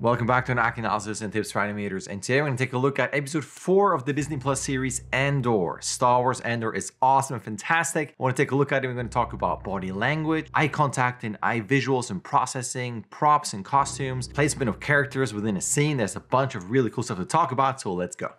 Welcome back to an Acting Analysis and Tips for Animators, and today we're going to take a look at episode 4 of the Disney Plus series Andor. Star Wars Andor is awesome and fantastic. I want to take a look at it. We're going to talk about body language, eye contact and eye visuals and processing, props and costumes, placement of characters within a scene. There's a bunch of really cool stuff to talk about, so let's go.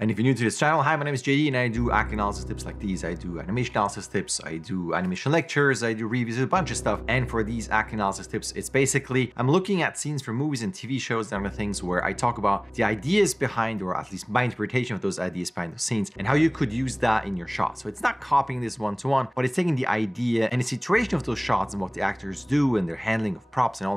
And if you're new to this channel, hi, my name is JD and I do acting analysis tips like these. I do animation analysis tips, I do animation lectures, I do reviews, a bunch of stuff. And for these acting analysis tips, it's basically, I'm looking at scenes from movies and TV shows and other things where I talk about the ideas behind, or at least my interpretation of those ideas behind the scenes and how you could use that in your shot. So it's not copying this one-to-one, but it's taking the idea and the situation of those shots and what the actors do and their handling of props and all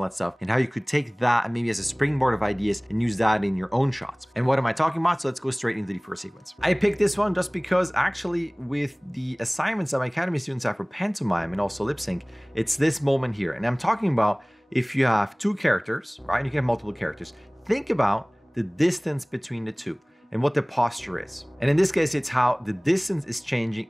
that stuff and how you could take that and maybe as a springboard of ideas and use that in your own shots. And what am I talking about? So let's go straight into the first sequence. I picked this one just because actually with the assignments that my academy students have for pantomime and also lip sync, it's this moment here. And I'm talking about if you have two characters, right? And you can have multiple characters. Think about the distance between the two and what the posture is. And in this case, it's how the distance is changing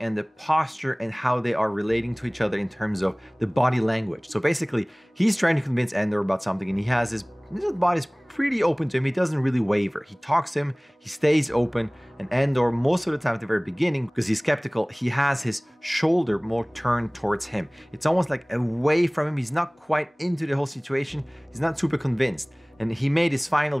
and the posture and how they are relating to each other in terms of the body language. So basically, he's trying to convince Andor about something and he has his, his body's pretty open to him. He doesn't really waver. He talks to him, he stays open, and Andor, most of the time at the very beginning, because he's skeptical, he has his shoulder more turned towards him. It's almost like away from him. He's not quite into the whole situation. He's not super convinced. And he made his final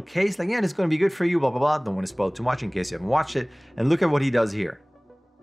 case, like, yeah, it's going to be good for you, blah, blah, blah. Don't want to spoil too much in case you haven't watched it. And look at what he does here.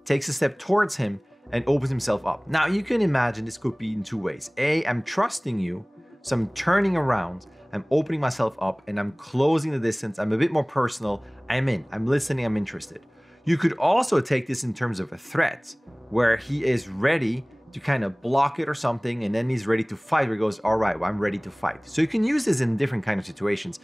Takes a step towards him and opens himself up. Now, you can imagine this could be in two ways. A, I'm trusting you, so I'm turning around I'm opening myself up and I'm closing the distance. I'm a bit more personal. I'm in, I'm listening, I'm interested. You could also take this in terms of a threat where he is ready to kind of block it or something and then he's ready to fight where he goes all right well, i'm ready to fight. So you can use this in different kind of situations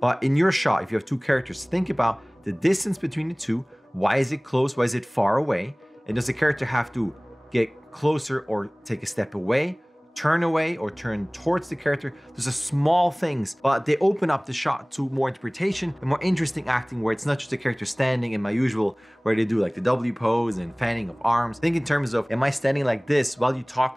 but in your shot if you have two characters think about the distance between the two. Why is it close? Why is it far away? And does the character have to get closer or take a step away turn away or turn towards the character. Those are small things, but they open up the shot to more interpretation and more interesting acting where it's not just a character standing in my usual where they do like the W pose and fanning of arms. Think in terms of, am I standing like this while you talk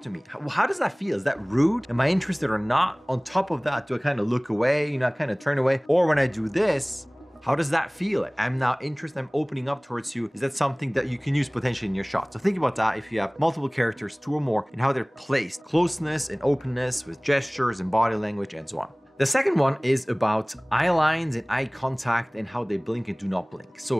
to me? How, how does that feel? Is that rude? Am I interested or not? On top of that, do I kind of look away, you know, I kind of turn away? Or when I do this, how does that feel? I'm now interested, I'm opening up towards you. Is that something that you can use potentially in your shot? So think about that if you have multiple characters, two or more, and how they're placed. Closeness and openness with gestures and body language and so on. The second one is about eye lines and eye contact and how they blink and do not blink. So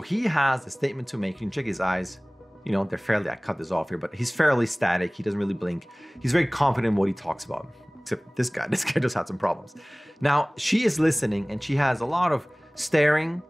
he has a statement to make. You can check his eyes. You know, they're fairly, I cut this off here, but he's fairly static. He doesn't really blink. He's very confident in what he talks about. Except this guy, this guy just had some problems. Now, she is listening and she has a lot of staring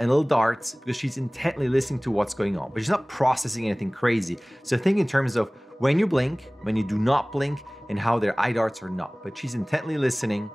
and little darts because she's intently listening to what's going on, but she's not processing anything crazy. So think in terms of when you blink, when you do not blink, and how their eye darts are not. But she's intently listening.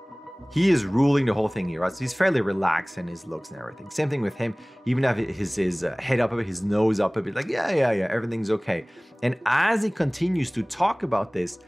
He is ruling the whole thing here, right? So he's fairly relaxed in his looks and everything. Same thing with him. Even have his his uh, head up a bit, his nose up a bit, like yeah, yeah, yeah, everything's okay. And as he continues to talk about this,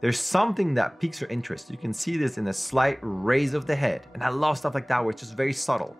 there's something that piques your interest. You can see this in a slight raise of the head. And I love stuff like that where it's just very subtle.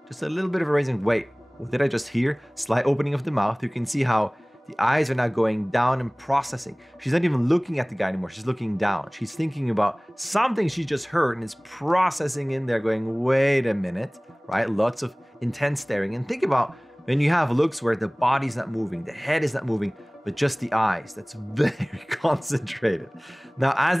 Just a little bit of a raising. Wait, what did I just hear? Slight opening of the mouth. You can see how the eyes are now going down and processing. She's not even looking at the guy anymore. She's looking down. She's thinking about something she just heard and is processing in there going, wait a minute, right? Lots of intense staring. And think about when you have looks where the body's not moving, the head is not moving, but just the eyes. That's very concentrated. Now, as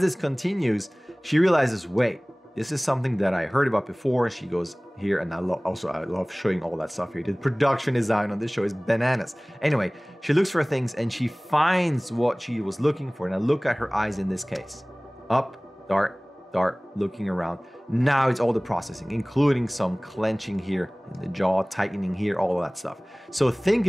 this continues, she realizes, wait, this is something that I heard about before. She goes here, and I also I love showing all that stuff here. The production design on this show is bananas. Anyway, she looks for things and she finds what she was looking for. And I look at her eyes in this case. Up, dart, dart, looking around. Now it's all the processing, including some clenching here in the jaw, tightening here, all that stuff. So think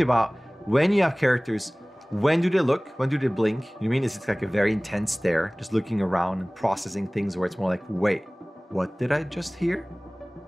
about when you have characters when do they look? When do they blink? You mean is it like a very intense stare, just looking around and processing things where it's more like, wait, what did I just hear?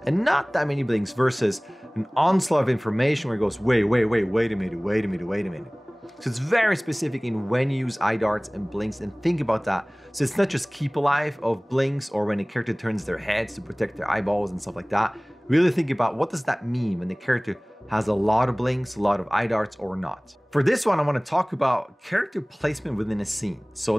And not that many blinks versus an onslaught of information where it goes, wait, wait, wait, wait a minute, wait a minute, wait a minute. So it's very specific in when you use eye darts and blinks and think about that. So it's not just keep alive of blinks or when a character turns their heads to protect their eyeballs and stuff like that. Really think about what does that mean when the character has a lot of blinks, a lot of eye darts or not. For this one, I want to talk about character placement within a scene. So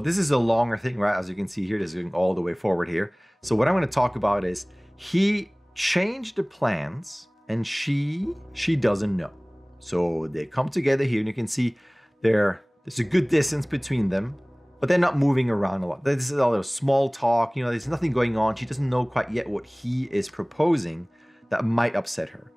this is a longer thing, right? As you can see here, this is going all the way forward here. So what I'm going to talk about is he changed the plans and she, she doesn't know. So they come together here and you can see there, there's a good distance between them but they're not moving around a lot. This is all small talk, you know, there's nothing going on. She doesn't know quite yet what he is proposing that might upset her.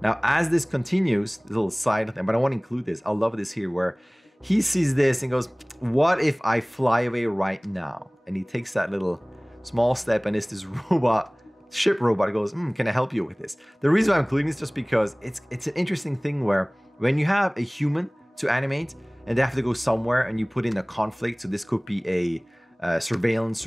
Now, as this continues, this little side thing, but I want to include this. I love this here where he sees this and goes, What if I fly away right now? And he takes that little small step, and it's this robot, ship robot, goes, mm, Can I help you with this? The reason why I'm including this just because it's it's an interesting thing where when you have a human to animate and they have to go somewhere and you put in a conflict, so this could be a uh, surveillance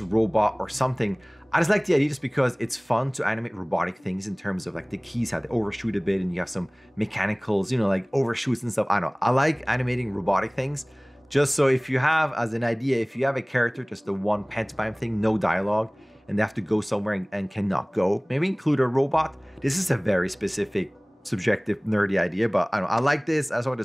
robot or something. I just like the idea just because it's fun to animate robotic things in terms of like the keys have to overshoot a bit and you have some mechanicals, you know, like overshoots and stuff. I don't know. I like animating robotic things just so if you have as an idea, if you have a character, just the one pantomime thing, no dialogue, and they have to go somewhere and, and cannot go, maybe include a robot. This is a very specific subjective nerdy idea, but I don't I like this. I just want to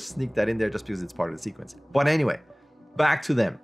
sneak that in there just because it's part of the sequence. But anyway, back to them.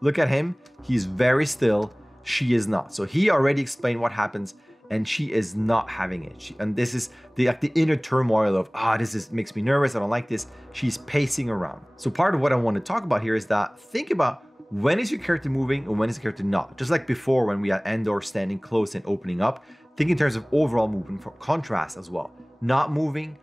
Look at him. He's very still she is not. So he already explained what happens and she is not having it. She, and this is the like the inner turmoil of ah, oh, this is makes me nervous. I don't like this. She's pacing around. So part of what I want to talk about here is that think about when is your character moving and when is the character not. Just like before when we had Andor standing close and opening up, think in terms of overall movement for contrast as well. Not moving,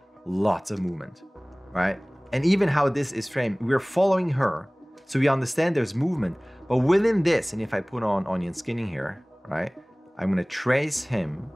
lots of movement, right? And even how this is framed, we're following her, so we understand there's movement, but within this, and if I put on onion skinning here, right, I'm gonna trace him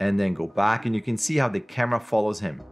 and then go back and you can see how the camera follows him.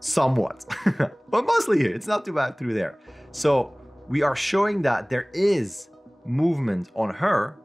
Somewhat, but mostly here, it's not too bad through there. So we are showing that there is movement on her,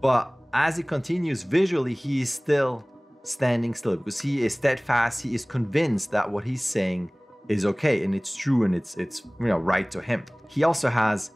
but as it continues visually, he is still standing still because he is steadfast. He is convinced that what he's saying is okay and it's true and it's it's you know right to him. He also has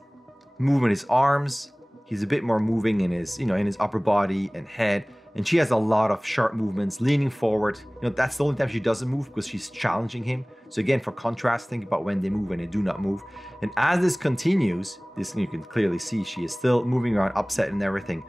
movement in his arms. He's a bit more moving in his you know in his upper body and head. And she has a lot of sharp movements, leaning forward. You know that's the only time she doesn't move because she's challenging him. So again, for contrast, think about when they move and they do not move. And as this continues, this you can clearly see she is still moving around, upset and everything.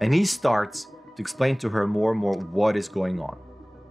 And he starts to explain to her more and more what is going on,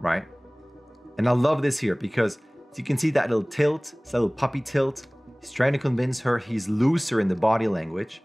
right? And I love this here because you can see that little tilt, that little puppy tilt. He's trying to convince her he's looser in the body language.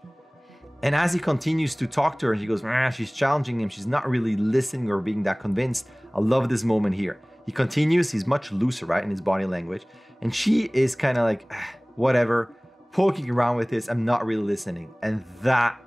And as he continues to talk to her, he goes, ah, she's challenging him. She's not really listening or being that convinced. I love this moment here. He continues, he's much looser, right, in his body language. And she is kind of like, ah, whatever, poking around with this. I'm not really listening. And that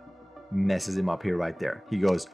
messes him up here right there. He goes,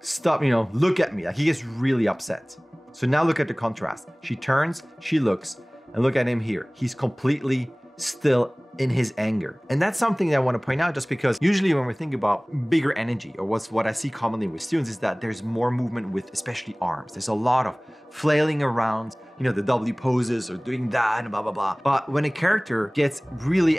stop, you know, look at me. Like he gets really upset. So now look at the contrast. She turns, she looks, and look at him here. He's completely still in his anger. And that's something that I want to point out just because usually when we think about bigger energy or what's what I see commonly with students is that there's more movement with especially arms. There's a lot of flailing around, you know, the W poses or doing that and blah, blah, blah. But when a character gets really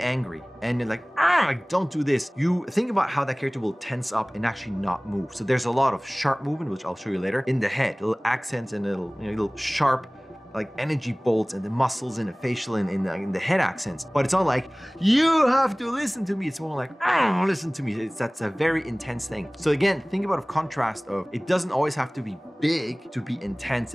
angry and they're like, ah, don't do this, you think about how that character will tense up and actually not move. So there's a lot of sharp movement, which I'll show you later, in the head, little accents and little, you know, little sharp like energy bolts and the muscles and the facial and in the, uh, the head accents. But it's not like, you have to listen to me. It's more like, oh, listen to me. It's, that's a very intense thing. So again, think about a contrast of, it doesn't always have to be big to be intense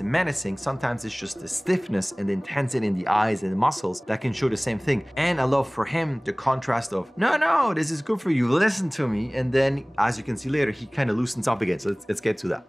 and menacing. Sometimes it's just the stiffness and the intensity in the eyes and the muscles that can show the same thing. And I love for him the contrast of, no, no, this is good for you. Listen to me. And then as you can see later, he kind of loosens up again. So let's, let's get to that.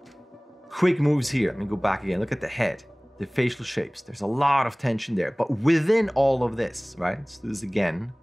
Quick moves here. Let me go back again. Look at the head the facial shapes. There's a lot of tension there. But within all of this, right? Let's do this again.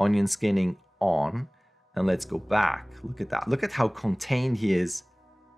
Onion skinning on. And let's go back. Look at that. Look at how contained he is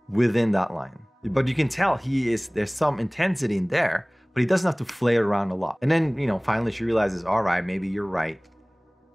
within that line. But you can tell he is, there's some intensity in there, but he doesn't have to flare around a lot. And then, you know, finally she realizes, all right, maybe you're right.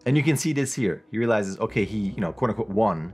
And you can see this here. He realizes, okay, he, you know, quote unquote, won.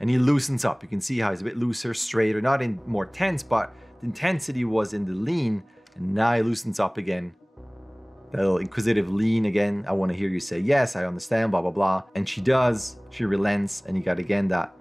And he loosens up. You can see how he's a bit looser, straighter, not in more tense, but the intensity was in the lean and now he loosens up again. That little inquisitive lean again. I want to hear you say, yes, I understand, blah, blah, blah. And she does. She relents. And you got again that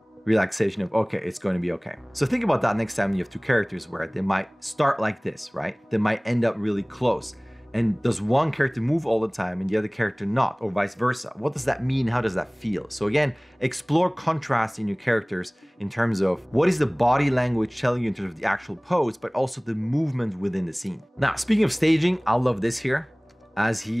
relaxation of okay it's going to be okay so think about that next time you have two characters where they might start like this right they might end up really close and does one character move all the time and the other character not or vice versa? What does that mean? How does that feel? So again explore contrast in your characters in terms of what is the body language telling you in terms of the actual pose but also the movement within the scene. Now speaking of staging i love this here. As he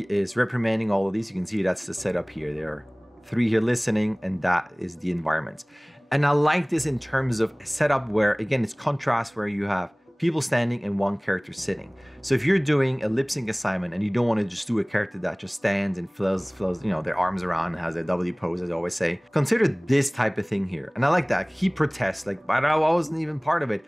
is reprimanding all of these you can see that's the setup here. There are three here listening and that is the environment. And I like this in terms of setup where, again, it's contrast where you have people standing and one character sitting. So if you're doing a lip sync assignment and you don't want to just do a character that just stands and flails, flails, you know, their arms around and has a W pose, as I always say, consider this type of thing here. And I like that. He protests, like, but I wasn't even part of it.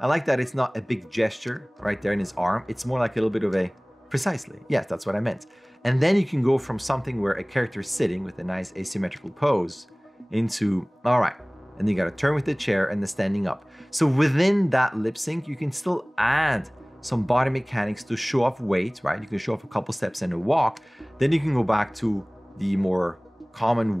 I like that it's not a big gesture right there in his arm. It's more like a little bit of a precisely. Yes, that's what I meant. And then you can go from something where a character is sitting with a nice asymmetrical pose into, all right, and you gotta turn with the chair and the standing up. So within that lip sync, you can still add some body mechanics to show off weight, right? You can show off a couple steps and a walk. Then you can go back to the more common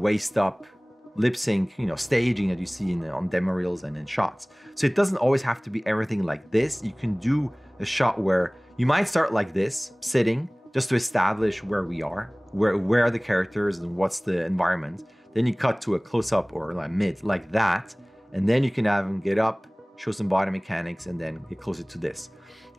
waist up lip sync, you know, staging that you see in, on demo reels and in shots. So it doesn't always have to be everything like this. You can do a shot where you might start like this, sitting, just to establish where we are, where where are the characters and what's the environment. Then you cut to a close up or like mid like that. And then you can have him get up, show some body mechanics, and then get closer to this.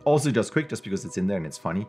Also, just quick, just because it's in there and it's funny,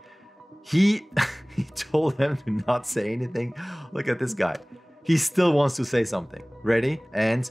he he told them to not say anything. Look at this guy. He still wants to say something. Ready? And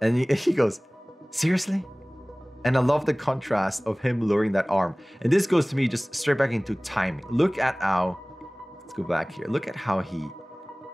and he, he goes, seriously? And I love the contrast of him lowering that arm. And this goes to me just straight back into timing. Look at how, let's go back here. Look at how he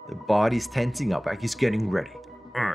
the body's tensing up, like he's getting ready.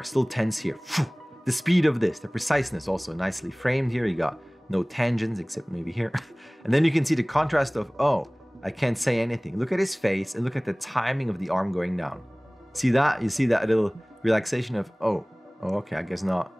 still tense here. The speed of this, the preciseness also nicely framed here. You got no tangents except maybe here. and then you can see the contrast of, oh, I can't say anything. Look at his face and look at the timing of the arm going down. See that? You see that little relaxation of, oh, oh okay, I guess not.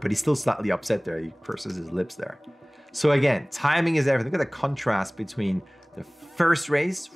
But he's still slightly upset there. He purses his lips there. So again, timing is everything. Look at the contrast between the first race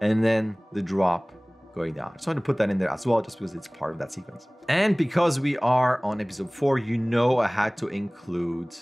and then the drop going down. So I just wanted to put that in there as well, just because it's part of that sequence. And because we are on episode four, you know I had to include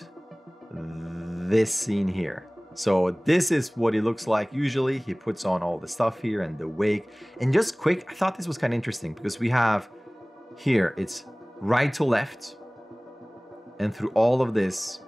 this scene here. So this is what he looks like usually. He puts on all the stuff here and the wig. And just quick, I thought this was kind of interesting because we have here, it's right to left. And through all of this,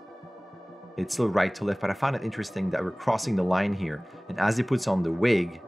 it's still right to left. But I found it interesting that we're crossing the line here. And as he puts on the wig,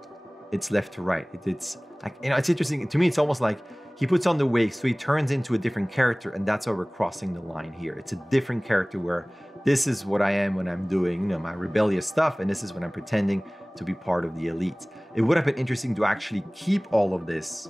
it's left to right. It, it's like, you know, it's interesting. To me, it's almost like he puts on the wig, so he turns into a different character, and that's why we're crossing the line here. It's a different character where this is what I am when I'm doing, you know, my rebellious stuff, and this is when I'm pretending to be part of the elite. It would have been interesting to actually keep all of this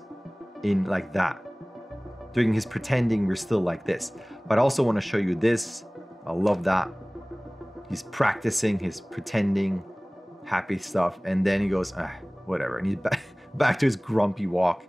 in like that. During his pretending, we're still like this. But I also want to show you this. I love that. He's practicing his pretending happy stuff, and then he goes, ah, whatever, and he's back back to his grumpy walk.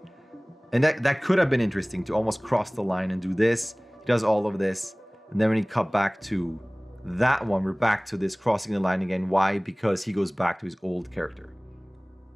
And that, that could have been interesting to almost cross the line and do this. He does all of this. And then when he cut back to that one, we're back to this crossing the line again. Why? Because he goes back to his old character.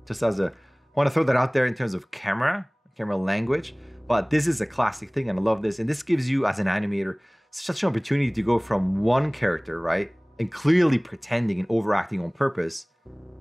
Just as a, I want to throw that out there in terms of camera, camera language. But this is a classic thing and I love this. And this gives you as an animator such an opportunity to go from one character, right? And clearly pretending and overacting on purpose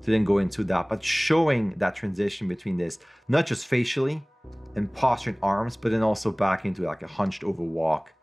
to then go into that, but showing that transition between this, not just facially and posture and arms, but then also back into like a hunched over walk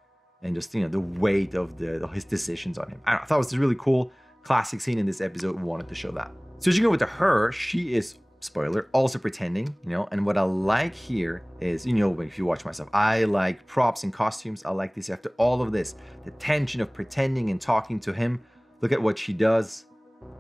and just, you know, the weight of the his decisions on him. I, know, I thought it was really cool classic scene in this episode. We wanted to show that. So as you go with her, she is spoiler, also pretending, you know, and what I like here is, you know, if you watch myself, I like props and costumes. I like this after all of this, the tension of pretending and talking to him. Look at what she does.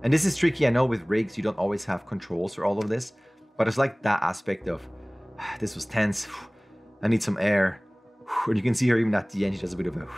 And this is tricky, I know with rigs you don't always have controls for all of this, but it's like that aspect of, this was tense, I need some air. And you can see her even at the end, she does a bit of a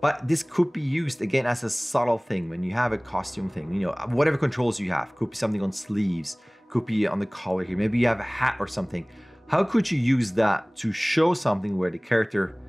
but this could be used again as a subtle thing when you have a costume thing, you know, whatever controls you have, could be something on sleeves, could be on the collar here, maybe you have a hat or something. How could you use that to show something where the character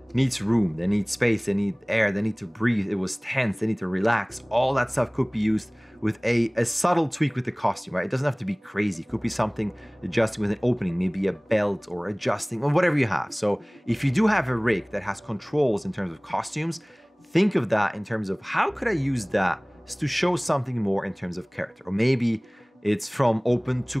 needs room, they need space, they need air, they need to breathe. It was tense, they need to relax. All that stuff could be used with a, a subtle tweak with the costume, right? It doesn't have to be crazy. It could be something adjusting with an opening, maybe a belt or adjusting or whatever you have. So if you do have a rig that has controls in terms of costumes, think of that in terms of how could I use that to show something more in terms of character? Or maybe it's from open to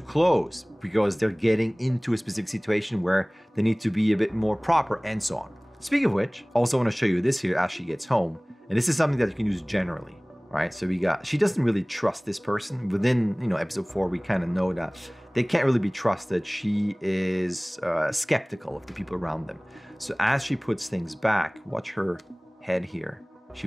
close because they're getting into a specific situation where they need to be a bit more proper and so on. Speaking of which, also want to show you this here as she gets home. And this is something that you can use generally, right? So we got, she doesn't really trust this person. Within, you know, episode four, we kind of know that they can't really be trusted. She is uh, skeptical of the people around them. So as she puts things back, watch her head here. She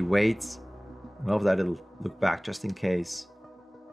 waits. I love that it'll look back just in case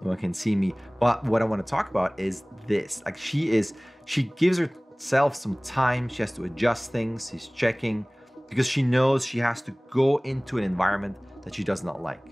no one can see me. But what I want to talk about is this. Like she is, she gives herself some time. She has to adjust things. She's checking because she knows she has to go into an environment that she does not like.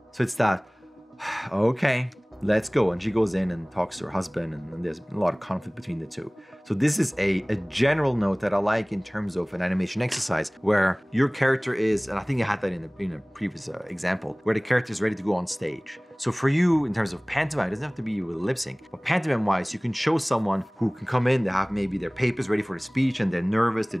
So it's that, okay, let's go. And she goes in and talks to her husband, and, and, there's a lot of conflict between the two. So this is a, a general note that I like in terms of an animation exercise where your character is, and I think I had that in a, in a previous uh, example, where the character is ready to go on stage. So for you, in terms of pantomime, it doesn't have to be with lip sync, but pantomime wise, you can show someone who can come in, they have maybe their papers ready for the speech and they're nervous, they're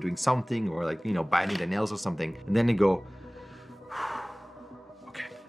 doing something or like, you know, biting their nails or something. And then they go,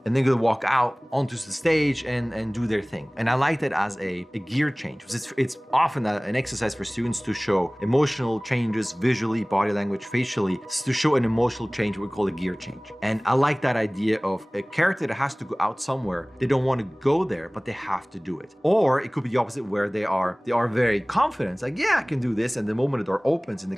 and then gonna walk out onto the stage and, and do their thing. And I like that as a, a gear change because it's, it's often a, an exercise for students to show emotional changes visually, body language, facially, to show an emotional change, we call a gear change. And I like that idea of a character that has to go out somewhere. They don't want to go there, but they have to do it. Or it could be the opposite where they are they are very confident, like, yeah, I can do this. And the moment the door opens and the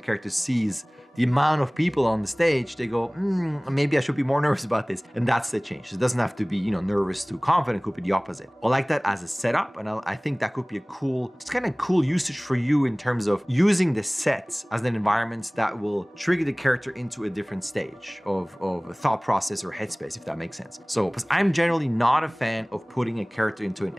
character sees the amount of people on the stage, they go, mm, maybe I should be more nervous about this. And that's the change. It doesn't have to be, you know, nervous to confident, it could be the opposite. I like that as a setup. And I, think that could be a cool, it's kind of cool usage for you in terms of using the sets as an environment that will trigger the character into a different stage of, of a thought process or headspace, if that makes sense. So, because I'm generally not a fan of putting a character into an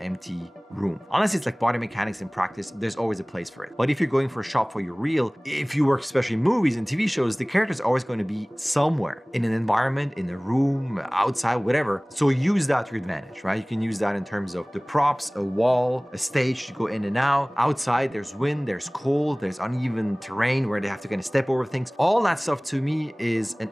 empty room. Unless it's like body mechanics in practice, there's always a place for it. But if you're going for a shot for your reel, if you work especially in movies and TV shows, the character is always going to be somewhere in an environment, in a room, outside, whatever. So use that to your advantage, right? You can use that in terms of the props, a wall, a stage to go in and out. Outside, there's wind, there's cold, there's uneven terrain where they have to kind of step over things. All that stuff to me is an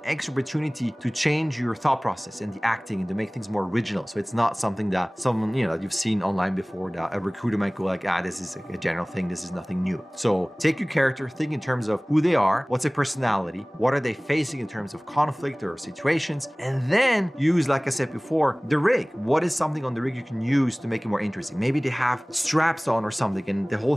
extra opportunity to change your thought process and the acting and to make things more original. So it's not something that someone, you know, that you've seen online before that a recruiter might go like, ah, this is a general thing. This is nothing new. So take your character, think in terms of who they are, what's their personality, what are they facing in terms of conflict or situations? And then use, like I said before, the rig. What is something on the rig you can use to make it more interesting? Maybe they have straps on or something and the whole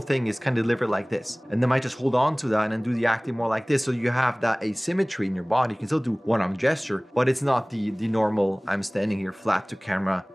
thing is kind of delivered like this. And they might just hold on to that and then do the acting more like this. So you have that asymmetry in your body. You can still do one arm gesture, but it's not the, the normal, I'm standing here flat to camera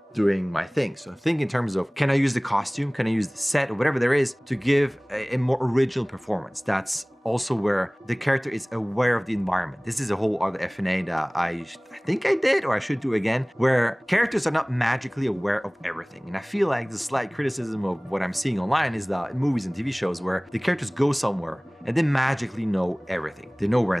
doing my thing. So think in terms of can I use the costume, can I use the set? Or whatever there is to give a, a more original performance. That's also where the character is aware of the environment. This is a whole other FNA that I, I think I did or I should do again, where characters are not magically aware of everything. And I feel like the slight criticism of what I'm seeing online is that in movies and TV shows where the characters go somewhere and they magically know everything. They know where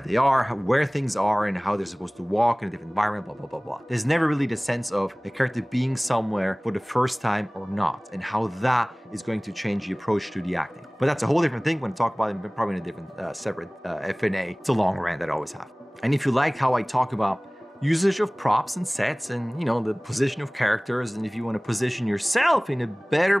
they are, where things are, and how they're supposed to walk in a different environment, blah, blah, blah, blah. There's never really the sense of a character being somewhere for the first time or not, and how that is going to change the approach to the acting. But that's a whole different thing when I talk about it, probably in a different uh, separate uh, FNA. It's a long rant that I always have. And if you like how I talk about usage of props and sets and you know the position of characters and if you want to position yourself in a better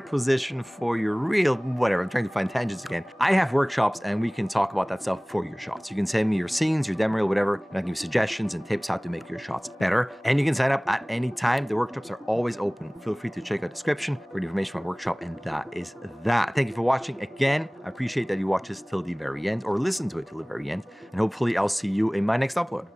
position for your reel whatever i'm trying to find tangents again. I have workshops and we can talk about that stuff for your shots. You can send me your scenes your demo reel whatever and i can give you suggestions and tips how to make your shots better. And you can sign up at any time. The workshops are always open. Feel free to check out description for the information for my workshop and that is that. Thank you for watching. Again i appreciate that you watch this till the very end or listen to it till the very end and hopefully i'll see you in my next upload